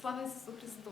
Слава Ісусу Христу!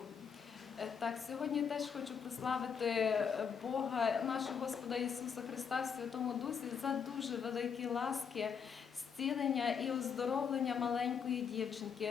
Е, Так, сьогодні теж хочу прославити е, Бога, нашого Господа Ісуса Христа в Святому Дусі за дуже великі ласки, зцілення і оздоровлення маленької дівчинки.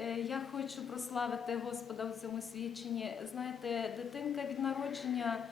Е, Я хочу прославити Господа в цьому свідченні. Знаєте, дитинка від народження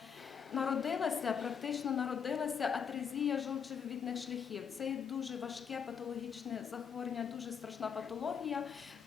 народилася, практично народилася атрезія жовчовідних шляхів. Це дуже важке патологічне захворювання, дуже страшна патологія,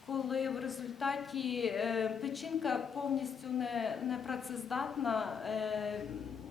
коли в результаті е, печінка повністю не, не працездатна, е,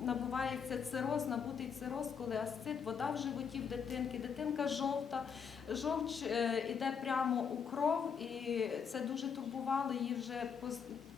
набувається цироз, набутий цироз, коли асцит, вода в животі в дитинки, дитинка жовта, жовч е, іде прямо у кров, і це дуже турбувало її вже по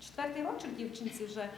четвертий рочок дівчинці вже.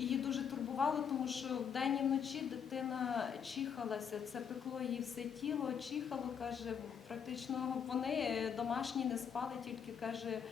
Її дуже турбувало, тому що вдень і вночі дитина чихалася, це пекло її все тіло, чихало, каже, практично вони е, домашні не спали, тільки каже,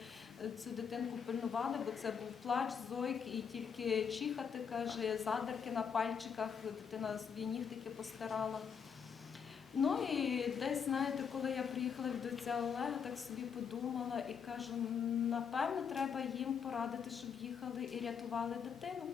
цю дитинку пильнували, бо це був плач, зойк, і тільки чихати, каже, задерки на пальчиках, дитина свій нігтики постирала. Ну і десь, знаєте, коли я приїхала від отця Олега, так собі подумала і кажу, напевно, треба їм порадити, щоб їхали і рятували дитину.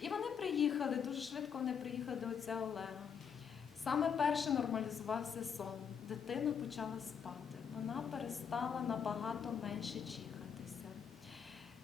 І вони приїхали, дуже швидко вони приїхали до отця Олега. Саме перше нормалізувався сон. Дитина почала спати. Вона перестала набагато менше чихатися.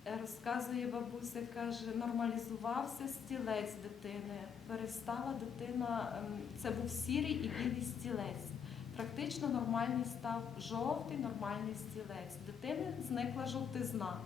Е, Розказує бабуся, каже, нормалізувався стілець дитини. Перестала дитина, ем, це був сірий і білий стілець. Практично нормальний став жовтий нормальний стілець. Дитини зникла жовтизна.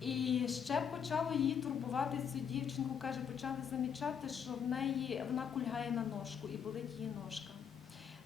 І ще почало її турбувати цю дівчинку. Каже, почали замічати, що в неї вона кульгає на ножку і болить її ножка.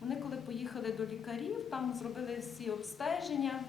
Вони, коли поїхали до лікарів, там зробили всі обстеження,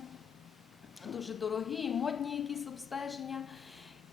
дуже дорогі і модні якісь обстеження.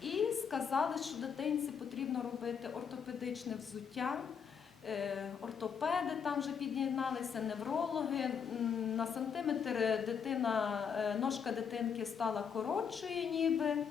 І сказали, що дитинці потрібно робити ортопедичне взуття. Е, Ортопеди там вже під'єдналися, неврологи. На сантиметр дитина, е, ножка дитинки стала коротшою, ніби.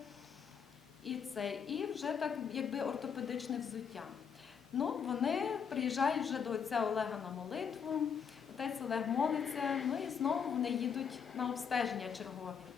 І це, і вже так, якби ортопедичне взуття. Ну, вони приїжджають вже до отця Олега на молитву. Отець Олег молиться, ну і знову вони їдуть на обстеження чергові.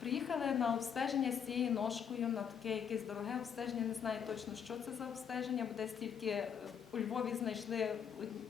Приїхали на обстеження з цією ножкою, на таке якесь дороге обстеження, не знаю точно, що це за обстеження, бо десь тільки е, у Львові знайшли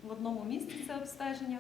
в одному місці це обстеження.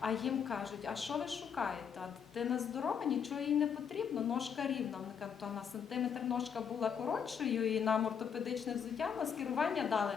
А їм кажуть, а що ви шукаєте? Дитина здорова, нічого їй не потрібно, ножка рівна. Вони кажуть, то на сантиметр ножка була коротшою, і нам ортопедичне взуття на скерування дали.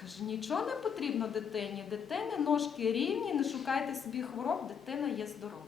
Каже, нічого не потрібно дитині. Дитини ножки рівні, не шукайте собі хвороб, дитина є здоровою.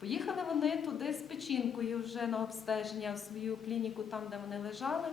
Поїхали вони туди з печінкою вже на обстеження в свою клініку, там, де вони лежали.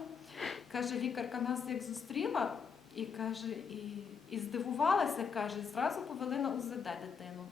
Каже, лікарка нас як зустріла і каже, і, і здивувалася, каже, зразу повели на УЗД дитину.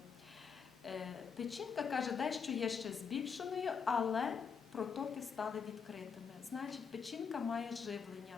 Е, Печінка каже, дещо є ще збільшеною, але протоки стали відкритими. Значить, печінка має живлення.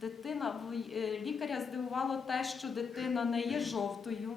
Дитина, е, лікаря здивувало те, що дитина не є жовтою,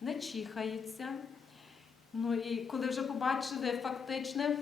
не чихається. Ну і коли вже побачили фактичне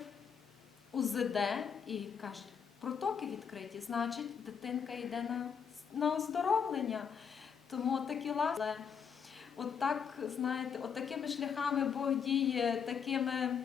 УЗД і кажуть, протоки відкриті, значить дитинка йде на, на оздоровлення. Тому такі ласки. От так, знаєте, от такими шляхами Бог діє, такими,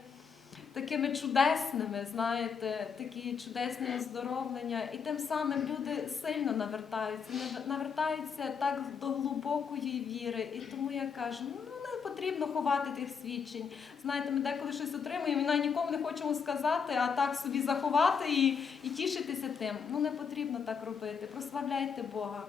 такими чудесними, знаєте, такі чудесні оздоровлення. І тим самим люди сильно навертаються, нав- навертаються так до глибокої віри. І тому я кажу, ну не потрібно ховати тих свідчень. Знаєте, ми деколи щось отримуємо, і навіть нікому не хочемо сказати, а так собі заховати і, і тішитися тим. Ну не потрібно так робити. Прославляйте Бога.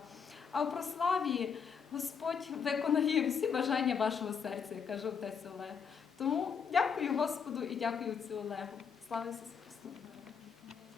А у прославі Господь виконає всі бажання вашого серця, каже отець Олег. Тому дякую Господу і дякую цю Олегу. Слава Ісусу!